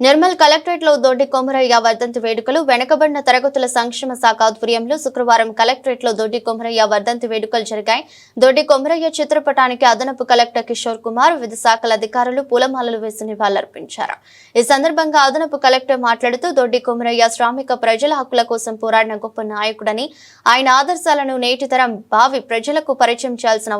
నిర్మల్ కలెక్టరేట్లో దొడ్డి కొమరయ్య వర్ధంతి వేడుకలు వెనకబడిన తరగతుల సంక్షేమ శాఖ ఆధ్వర్యంలో శుక్రవారం కలెక్టరేట్లో దొడ్డి కొమరయ్య వర్ధంతి వేడుకలు జరిగాయి. దొడ్డి కొమరయ్య చిత్రపటానికి అదనపు కలెక్టర్ కిషోర్ కుమార్ వివిధ శాఖల అధికారులు పూలమాలలు వేసి నివాళులర్పించారు. ఈ సందర్భంగా అదనపు కలెక్టర్ మాట్లాడుతూ దొడ్డి కొమరయ్య శ్రామిక ప్రజల హక్కుల కోసం పోరాడిన గొప్ప నాయకుడని ఆయన ఆదర్శాలను నేటి తరం భావి ప్రజలకు పరిచయం చేయాల్సిన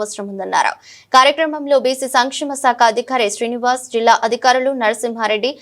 అవసరం ఉందన్నారు. కార్యక్రమంలో బీసీ సంక్షేమ శాఖ అధికారి శ్రీనివాస్ జిల్లా అధికారులు నరసింహారెడ్డి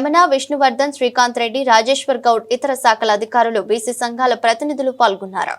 రమణ విష్ణువర్ధన్ శ్రీకాంత్ రెడ్డి రాజేశ్వర్ గౌడ్ ఇతర శాఖల అధికారులు బీసీ సంఘాల ప్రతినిధులు పాల్గొన్నారు.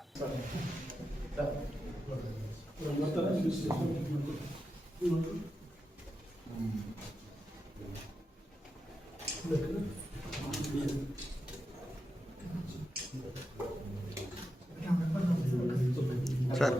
సార్.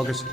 Okay sir.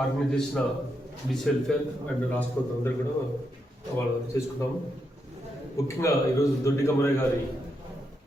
ఆర్గనైజ్ చేసిన వెల్ఫేర్ అండ్ రాష్ట్ర ప్రభుత్వం అందరూ కూడా వాళ్ళు చేసుకున్నాము ముఖ్యంగా ఈరోజు దొడ్డి కమరయ్య గారి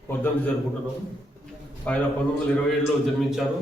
వర్ధంతి జరుపుకుంటున్నాం. ఆయన పంతొమ్మిది వందల ఇరవై ఏడులో జన్మించారు.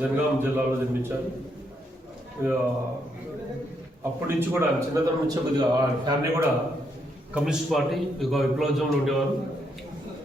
జనగాం జిల్లాలో జన్మించారు. అప్పటి నుంచి కూడా చిన్నతనం నుంచి కొద్దిగా ఆ ఫ్యామిలీ కూడా కమ్యూనిస్ట్ పార్టీ ఒక విప్లవోద్యమంలో ఉండేవారు.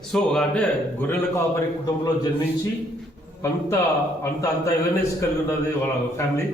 సో అంటే గొర్రెల కాపరి కుటుంబంలో జన్మించి అంత అంత అంత అవేర్నెస్ కలిగి ఉన్నది వాళ్ళ ఫ్యామిలీ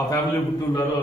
ఆ ఫ్యామిలీ పుట్టున్నారు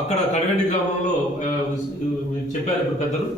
అక్కడ కడగండి గ్రామంలో చెప్పారు ఇప్పుడు పెద్దలు.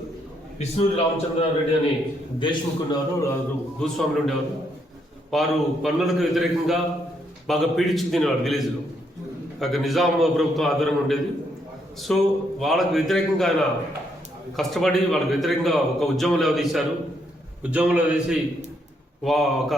విష్ణు రామచంద్రారెడ్డి అని దేశ్ముఖ్ ఉన్నారు భూస్వాములు ఉండేవారు. వారు పన్నులకు వ్యతిరేకంగా బాగా పీడించి తినేవారు విలేజ్లో. అక్కడ నిజాం ప్రభుత్వం ఆధ్వర్యంలో ఉండేది. సో వాళ్ళకు వ్యతిరేకంగా ఆయన కష్టపడి వాళ్ళకు వ్యతిరేకంగా ఒక ఉద్యమంలో తీశారు ఉద్యమంలో తీసి వా ఒక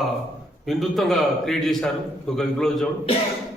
వినూత్నంగా క్రియేట్ చేశారు ఒక విప్లవోద్యమం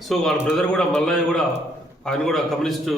సో వాళ్ళ బ్రదర్ కూడా మల్లయ్య కూడా ఆయన కూడా కమ్యూనిస్టు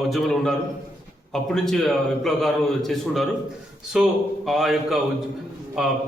ఉద్యమంలో ఉన్నారు. అప్పటి నుంచి విప్లవకారులు విప్లవకారు చేసుకున్నారు సో ఆ యొక్క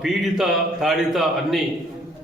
పీడిత తాడిత అన్ని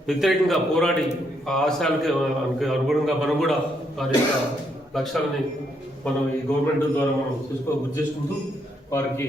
వ్యతిరేకంగా పోరాడి ఆ ఆశయాలకి అనుగుణంగా మనం కూడా వారి యొక్క లక్ష్యాలని మనం ఈ గవర్నమెంట్ ద్వారా మనం చూసుకో గుర్తు చేసుకుంటూ వారికి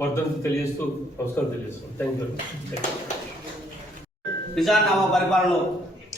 వర్ధంతి తెలియజేస్తూ నమస్కారం తెలియజేస్తాం థ్యాంక్ యూ థ్యాంక్ యూ నిజానామా పరిపాలనలో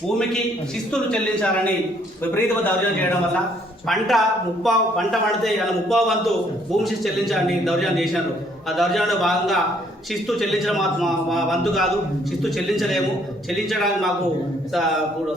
భూమికి శిస్తులు చెల్లించాలని విపరీతమ దౌర్జన్యం చేయడం వల్ల పంట ముప్పా పంట పండితే అలా ముప్పా వంతు భూమి శిస్తు చెల్లించాలని దౌర్జన్యం చేశారు. ఆ దౌర్జన్యంలో భాగంగా శిస్తు చెల్లించడం మా మా- వంతు కాదు శిస్తు చెల్లించలేము. చెల్లించడానికి మాకు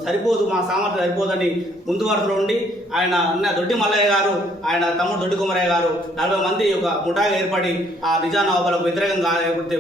సరిపోదు మా సామర్థ్యం సరిపోదని ముందు వరుసలో ఉండి ఆయన అన్న దొడ్డి మల్లయ్య గారు ఆయన తమ్ముడు దొడ్డి కుమరయ్య గారు నలభై మంది ఒక ముఠాగా ఏర్పడి ఆ నిజానవాబులకు వ్యతిరేకంగా ఏర్పడితే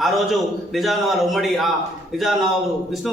ఆ రోజు నిజానవాబుల ఉమ్మడి ఆ నిజానవాబు విష్ణు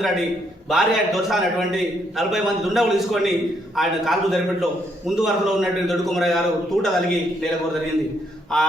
రామచంద్రారెడ్డి భార్య దొరస అనేటువంటి నలభై మంది దుండగులు తీసుకొని ఆయన కాల్పు జరిపిట్లో ముందు వరసలో ఉన్నటువంటి దొడ్డి గారు తూట తలిగి నేలకూర జరిగింది. ఆ